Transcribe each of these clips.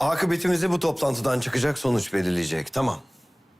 Akıbetimizi bu toplantıdan çıkacak sonuç belirleyecek. Tamam.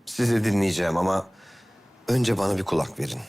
Sizi dinleyeceğim ama önce bana bir kulak verin.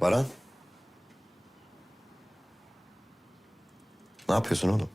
Baran. Ne yapıyorsun oğlum?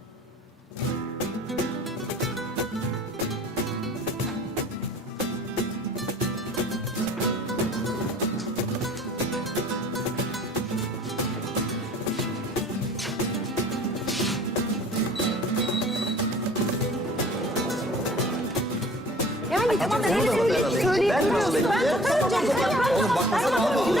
Yani tamam da ne söyleyip söyleyip duruyorsun. Ben tutarım canım. Oğlum bakmasana abla.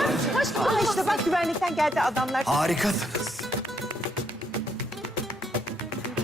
Aa işte bak güvenlikten geldi adamlar. Harikasınız.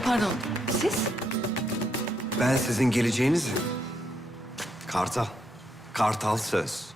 Pardon. Siz? Ben sizin geleceğinizim. Kartal. Kartal söz.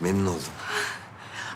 Memnun oldum.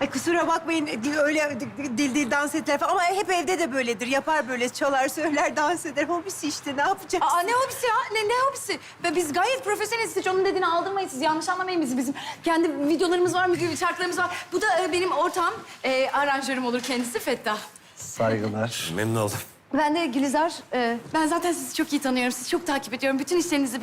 Ay kusura bakmayın öyle dil dil dans ettiler falan ama hep evde de böyledir. Yapar böyle çalar söyler dans eder. Hobisi işte ne yapacağız? Aa ne hobisi ya? Ne, ne hobisi? Ve biz gayet profesyoneliz. Hiç onun dediğini aldırmayın siz. Yanlış anlamayın bizi. Bizim kendi videolarımız var, müzik şarkılarımız var. Bu da e, benim ortağım, e, aranjörüm olur kendisi Fettah. Saygılar. Memnun oldum. Ben de Gülizar. e, ben zaten sizi çok iyi tanıyorum. Sizi çok takip ediyorum. Bütün işlerinizi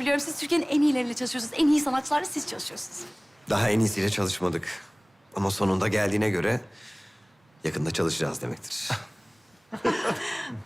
biliyorum. Siz Türkiye'nin en iyileriyle çalışıyorsunuz. En iyi sanatçılarla siz çalışıyorsunuz. Daha en iyisiyle çalışmadık. Ama sonunda geldiğine göre yakında çalışacağız demektir.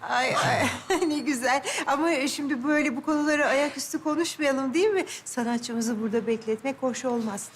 Ay, ay ne güzel. Ama şimdi böyle bu konuları ayaküstü konuşmayalım değil mi? Sanatçımızı burada bekletmek hoş olmaz.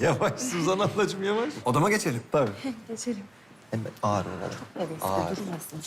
Yavaş Suzan ablacığım yavaş. Odama geçelim. Tabii. Geçelim. Hemen ağır olarak. Evet, Ağır. durmasın.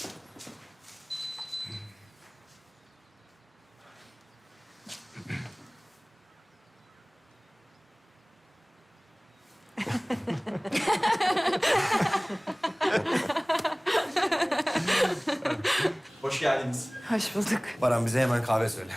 Hoş geldiniz. Hoş bulduk. Baran bize hemen kahve söyle.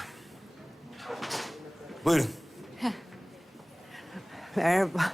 Buyurun. Merhaba.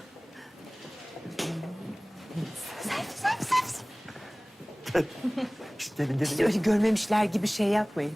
İşte gelin İşte öyle görmemişler gibi şey yapmayın.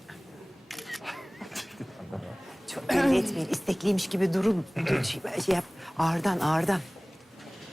Çok belli etmeyin. İstekliymiş gibi durun. Dur, şey yap. Ağırdan, ağırdan.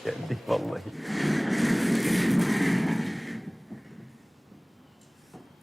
Geldik vallahi.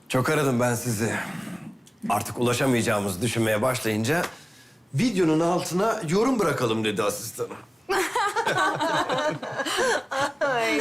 Çok aradım ben sizi. Artık ulaşamayacağımızı düşünmeye başlayınca videonun altına yorum bırakalım dedi asistanım. Ay.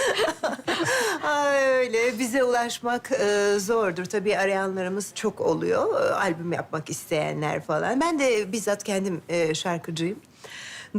Ay öyle. Bize ulaşmak e, zordur. Tabii arayanlarımız çok oluyor. E, albüm yapmak isteyenler falan. Ben de bizzat kendim e, şarkıcıyım.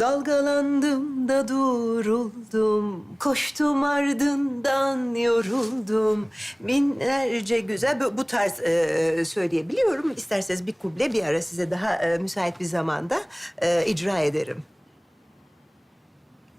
Dalgalandım da duruldum, koştum ardından yoruldum. Binlerce güzel, bu, bu tarz e, söyleyebiliyorum. İsterseniz bir kuble bir ara size daha e, müsait bir zamanda e, icra ederim.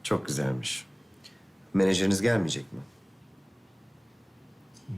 Çok güzelmiş. Menajeriniz gelmeyecek mi?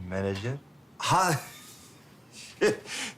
Menajer. Ha.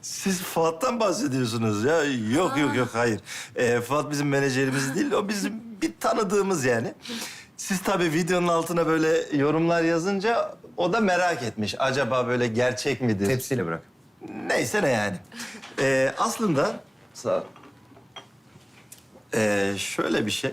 Siz Fuat'tan bahsediyorsunuz ya. Yok yok yok hayır. Ee, Fuat bizim menajerimiz değil. O bizim bir tanıdığımız yani. Siz tabii videonun altına böyle yorumlar yazınca o da merak etmiş. Acaba böyle gerçek midir? Tepsiyle bırak. Neyse ne yani. Ee, aslında sağ ol. Ee, şöyle bir şey.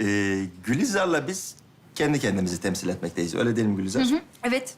Ee, Gülizar'la biz kendi kendimizi temsil etmekteyiz. Öyle değil mi Gülizar? Evet.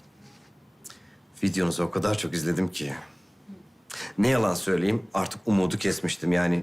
Videonuzu o kadar çok izledim ki. Ne yalan söyleyeyim artık umudu kesmiştim yani.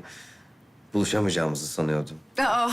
Buluşamayacağımızı sanıyordum. Aa,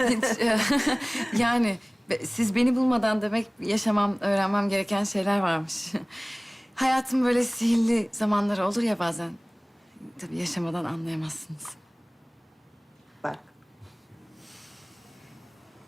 e, yani be- siz beni bulmadan demek yaşamam, öğrenmem gereken şeyler varmış. Hayatım böyle sihirli zamanları olur ya bazen. Tabii yaşamadan anlayamazsınız. Bak.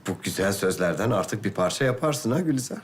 Bu güzel sözlerden artık bir parça yaparsın ha Gülizar.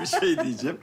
Bir şey diyeceğim.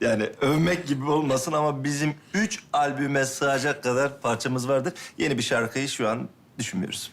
Yani övmek gibi olmasın ama bizim üç albüme sığacak kadar parçamız vardır. Yeni bir şarkıyı şu an düşünmüyoruz.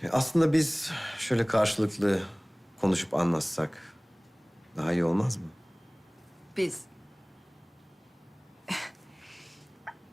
Şey, aslında biz şöyle karşılıklı konuşup anlatsak daha iyi olmaz mı? Biz.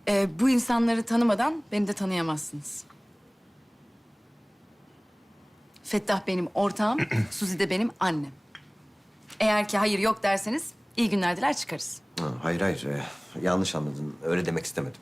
E, bu insanları tanımadan beni de tanıyamazsınız. Fettah benim ortağım, Suzi de benim annem. Eğer ki hayır yok derseniz iyi günler diler çıkarız. Ha, hayır hayır ee, yanlış anladın. Öyle demek istemedim.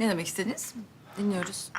Ne demek istediniz? Dinliyoruz.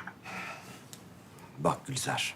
Bak Gülizar.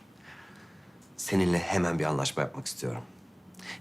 Seninle hemen bir anlaşma yapmak istiyorum.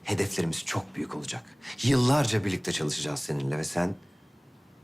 Hedeflerimiz çok büyük olacak. Yıllarca birlikte çalışacağız seninle ve sen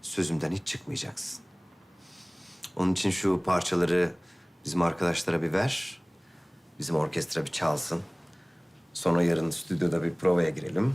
sözümden hiç çıkmayacaksın. Onun için şu parçaları bizim arkadaşlara bir ver. Bizim orkestra bir çalsın. Sonra yarın stüdyoda bir provaya girelim.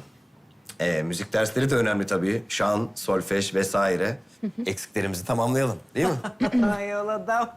Ee, müzik dersleri de önemli tabii. Şan, solfej vesaire. Eksiklerimizi tamamlayalım değil mi? Ay ol adam.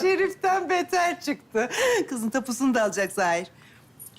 Şerif'ten beter çıktı. Kızın tapusunu da alacak Zahir.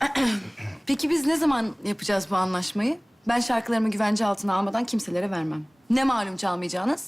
Peki biz ne zaman yapacağız bu anlaşmayı? Ben şarkılarımı güvence altına almadan kimselere vermem. Ne malum çalmayacağınız?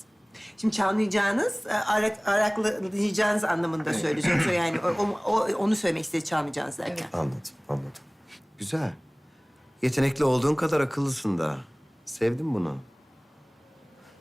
Şimdi çalmayacağınız, e, arak, araklayacağınız anlamında söyleyeceğim. Yani o, o- onu söylemek istedi çalmayacağınız derken. Anladım, anladım. Güzel. Yetenekli olduğun kadar akıllısın da. Sevdim bunu.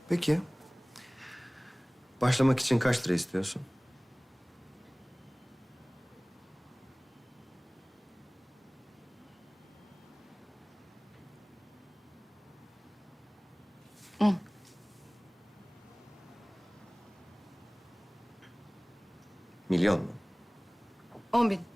Peki. Başlamak için kaç lira istiyorsun? On. Milyon mu? On bin.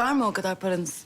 Var mı o kadar paranız?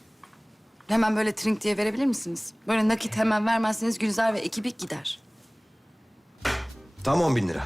Hemen böyle trink diye verebilir misiniz? Böyle nakit hemen vermezseniz Gülzar ve ekibi gider. Tam on bin lira.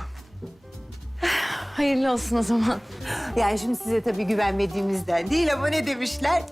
Hayırlı olsun o zaman. Yani şimdi size tabii güvenmediğimizden değil ama ne demişler?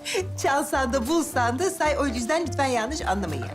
Çalsan da bulsan da say. O yüzden lütfen yanlış anlamayın.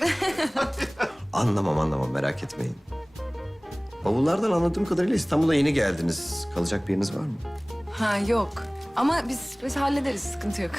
Anlamam anlamam merak etmeyin. Bavullardan anladığım kadarıyla İstanbul'a yeni geldiniz. Kalacak bir yeriniz var mı? Ha yok. Ama biz biz hallederiz sıkıntı yok.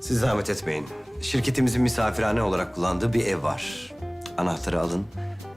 Siz zahmet etmeyin. Şirketimizin misafirhane olarak kullandığı bir ev var. Anahtarı alın.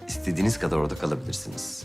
İstediğiniz kadar orada kalabilirsiniz.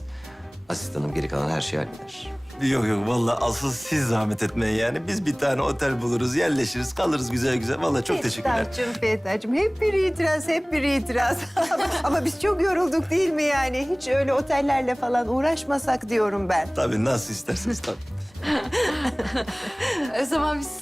Asistanım geri kalan her şeyi halleder. Yok yok vallahi asıl siz zahmet etmeyin yani. Biz bir tane otel buluruz, yerleşiriz, kalırız güzel güzel. Vallahi çok teşekkürler. Fettah'cığım, Fettah'cığım hep bir itiraz, hep bir itiraz. ama, ama biz çok yorulduk değil mi yani? Hiç öyle otellerle falan uğraşmasak diyorum ben. Tabii nasıl isterseniz tabii. O zaman biz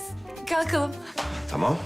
kalkalım. Tamam.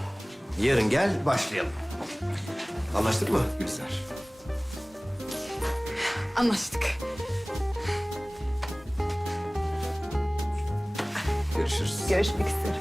Yarın gel başlayalım. Anlaştık mı Gülizar? Anlaştık. Görüşürüz. Görüşmek üzere.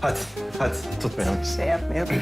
Hadi, hadi tutmayalım. Şey yapmayalım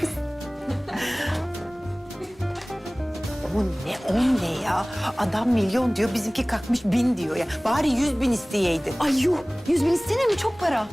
O ne, o ne ya? Adam milyon diyor, bizimki kalkmış bin diyor ya. Bari yüz bin isteyeydi. Ay yuh. Yüz bin istenir mi? Çok para.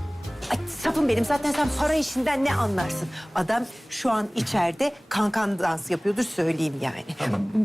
Ay safım benim, zaten sen para işinden ne anlarsın? Adam şu an içeride kankan dans yapıyordur söyleyeyim yani.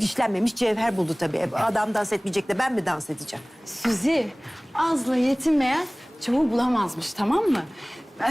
Dişlenmemiş cevher buldu tabii. Adam dans etmeyecek de ben mi dans edeceğim? Suzi, azla yetinmeyen çoğu bulamazmış tamam mı?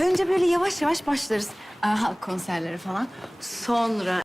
Önce böyle yavaş yavaş başlarız. Aa, halk konserleri falan. Sonra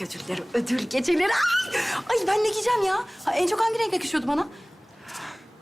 müzik ödülleri, ödül geceleri. Ay, ay ben ne giyeceğim ya? Ha, en çok hangi renk yakışıyordu bana?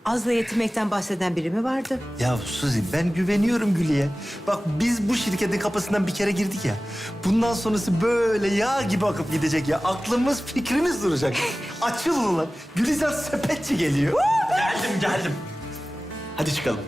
Azla yetinmekten bahseden biri mi vardı? Ya Suzi ben güveniyorum Gül'e. Bak biz bu şirketin kapısından bir kere girdik ya. Bundan sonrası böyle yağ gibi akıp gidecek ya. Aklımız fikrimiz duracak. Açıl ulan. Gülizar sepetçi geliyor. geldim geldim. Hadi çıkalım.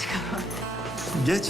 Çıkalım. Geç.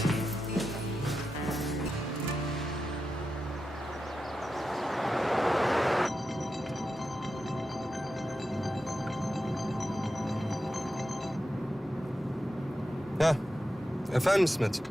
Efendim İsmet?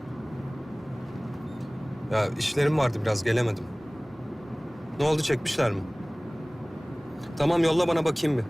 Ya işlerim vardı biraz gelemedim. Ne oldu çekmişler mi? Tamam yolla bana bakayım bir.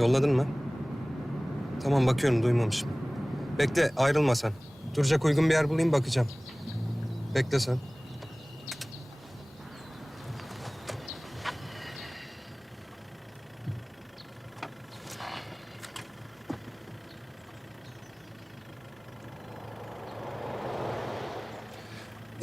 Yolladın mı? Tamam bakıyorum duymamışım. Bekle ayrılma sen. Duracak uygun bir yer bulayım bakacağım. Bekle sen.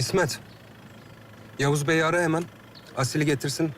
İsmet. Yavuz Bey'i ara hemen. Asil'i getirsin.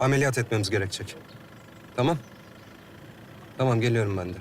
Ameliyat etmemiz gerekecek. Tamam. Tamam geliyorum ben de.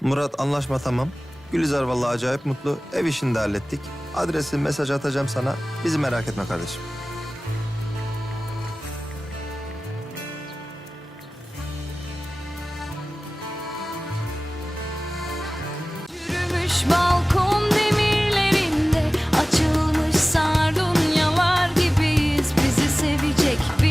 Murat anlaşma tamam. Gülizar vallahi acayip mutlu. Ev işini de hallettik. Adresi, mesaj atacağım sana. Bizi merak etme kardeşim.